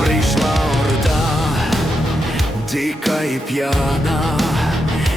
Прийшла орда, дика і п'яна,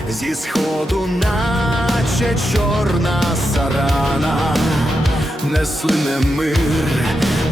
Зі сходу, наче чорна сарана, несли не мир,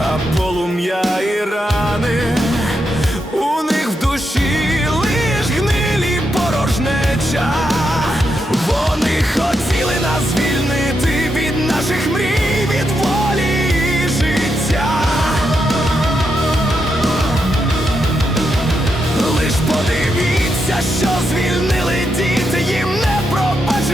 а полум'я і рани.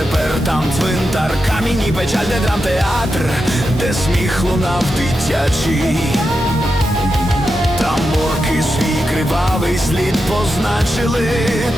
Тепер там цвинтар, камінь і печаль, де драмтеатр, де сміх лунав дитячий. Там морки свій кривавий слід позначили.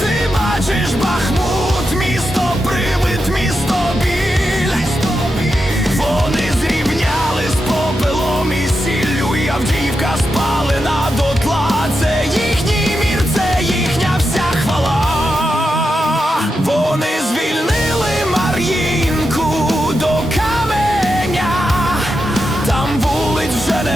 Ти бачиш Бахмут, місто привид, місто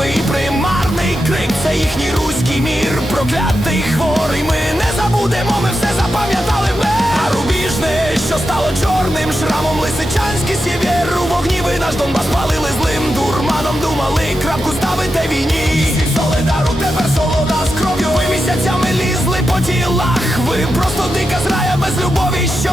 і примарний крик. Це їхній руський мір, проклятий хворий. Ми не забудемо, ми все запам'ятали ми. А рубіжне, що стало чорним шрамом, лисичанський сєвєр у вогні ви наш Донбас палили злим дурманом, думали крапку ставите війні. Солидару тепер солода з кров'ю. Ви місяцями лізли по тілах. Ви просто дика зрая без любові, що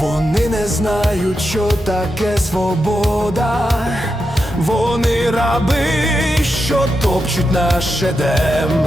Вони не знають, що таке свобода. Вони раби, що топчуть наш едем.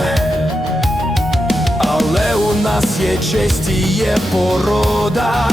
Але у нас є честь і є порода.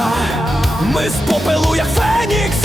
Ми з попелу, як Фенікс,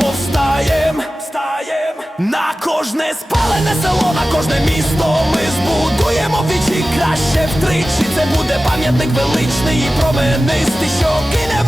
повстаєм, встаєм на кожне спалене село, на кожне місто. Ми збудуємо вдвічі краще втричі. Це буде пам'ятник величний і променистий, що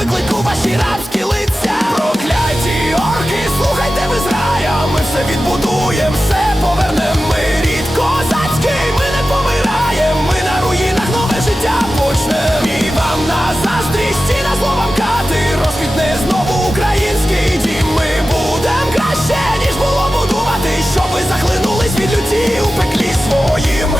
виклику ваші рабські лиця. Прокляті орки, слухайте ви зрая. Ми все відбудуємо, все повернемо. Ми рід козацький, ми не помираємо. Ми на руїнах нове життя почнем. І вам на заздрість і на зло вам кати. Розквітне знову український дім. Ми будем краще, ніж було будувати, щоб ви захлинулись від люті у пеклі своїм.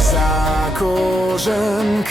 За кожен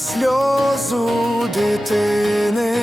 сльозу дитини,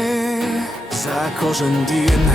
за кожен дін,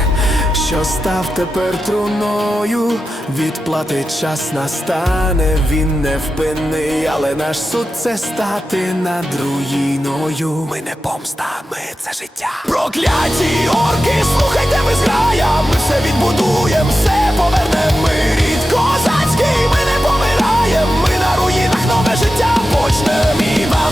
що став тепер труною, відплати час настане, він невпинний, але наш суд це стати над руїною. Ми не помста, ми це життя. Прокляті орки, слухайте ви зграя, ми все